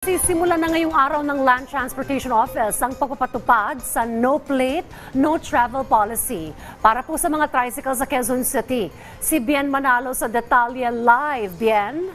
Sisimula na ngayong araw ng Land Transportation Office ang pagpapatupad sa No Plate, No Travel Policy para po sa mga tricycle sa Quezon City. Si Bien Manalo sa Detalye Live. Bien?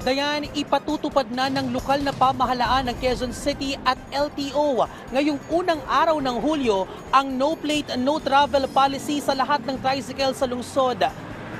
Dayan, ipatutupad na ng lokal na pamahalaan ng Quezon City at LTO ngayong unang araw ng Hulyo ang no plate, no travel policy sa lahat ng tricycle sa lungsod.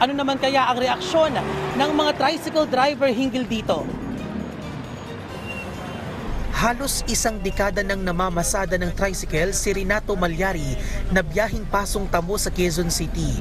Ano naman kaya ang reaksyon ng mga tricycle driver hinggil dito? Halos isang dekada nang namamasada ng tricycle si Renato Malyari na biyahing pasong tamo sa Quezon City.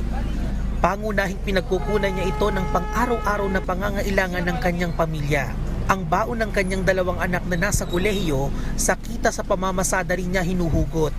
Pangunahing pinagkukunan niya ito ng pang-araw-araw na pangangailangan ng kanyang pamilya. Ang baon ng kanyang dalawang anak na nasa kolehiyo, sa kita sa pamamasada rin niya hinuhugot.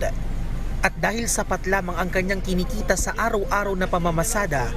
At dahil sapat lamang ang kanyang kinikita sa araw-araw na pamamasada,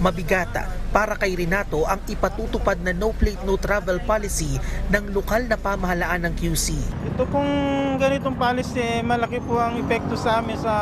mabigat para kay Renato ang ipatutupad na no plate no travel policy ng lokal na pamahalaan ng QC. Ito pong ganitong policy, eh, malaki po ang epekto sa amin sa,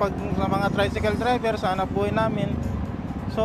pag, sa mga tricycle driver, sa anak buhay namin. So,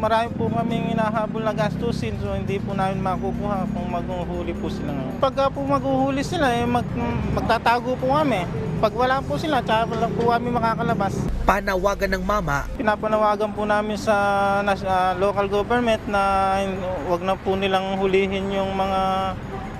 marami po kaming inahabol na gastusin, so hindi po namin makukuha kung maghuhuli po sila ngayon. Pagka po maghuhuli sila, eh, mag, magtatago po kami. Pag wala po sila, tsaka lang po kami makakalabas. Panawagan ng mama Pinapanawagan po namin sa ah, local government na wag na po nilang hulihin yung mga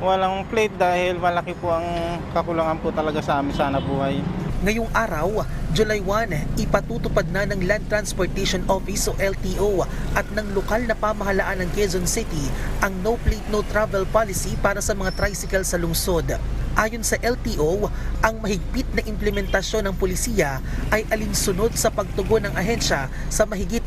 walang plate dahil malaki po ang kakulangan po talaga sa amin sana buhay. Ngayong araw, July 1, ipatutupad na ng Land Transportation Office o LTO at ng lokal na pamahalaan ng Quezon City ang no plate no travel policy para sa mga tricycle sa lungsod. Ayon sa LTO, ang mahigpit na implementasyon ng pulisiya ay alinsunod sa pagtugon ng ahensya sa mahigit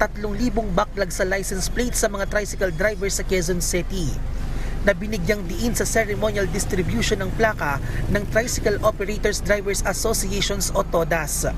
3,000 backlog sa license plate sa mga tricycle drivers sa Quezon City na binigyang diin sa ceremonial distribution ng plaka ng Tricycle Operators Drivers Associations o TODAS.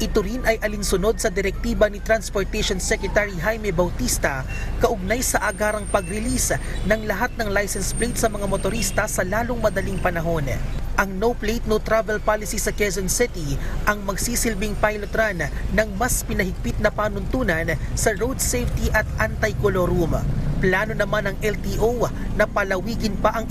Ito rin ay alinsunod sa direktiba ni Transportation Secretary Jaime Bautista kaugnay sa agarang pag-release ng lahat ng license plate sa mga motorista sa lalong madaling panahon. Ang no plate no travel policy sa Quezon City ang magsisilbing pilot run ng mas pinahigpit na panuntunan sa road safety at anti-colorum. Plano naman ng LTO na palawigin pa ang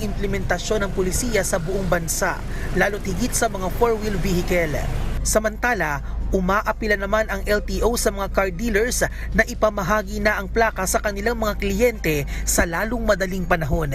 implementasyon ng pulisiya sa buong bansa, lalo tigit sa mga four-wheel vehicle. Samantala, umaapila naman ang LTO sa mga car dealers na ipamahagi na ang plaka sa kanilang mga kliyente sa lalong madaling panahon.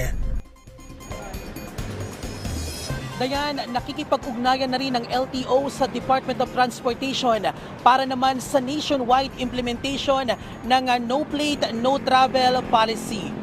Dayan, nakikipag-ugnayan na rin ng LTO sa Department of Transportation para naman sa nationwide implementation ng uh, no plate, no travel policy.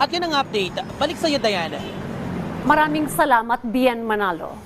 At yan ang update. Balik sa iyo, Dayan. Maraming salamat, Bien Manalo.